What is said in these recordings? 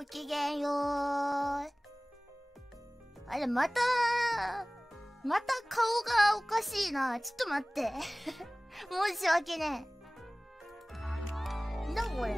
ごきげんよう。あれ、また、また顔がおかしいな。ちょっと待って。申し訳ねえ。んだこれ。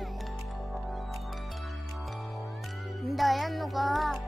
んだ、やんのか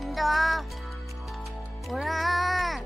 んだ。おら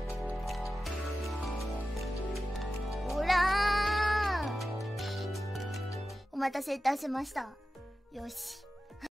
ーん。おらん。お待たせいたしました。よし。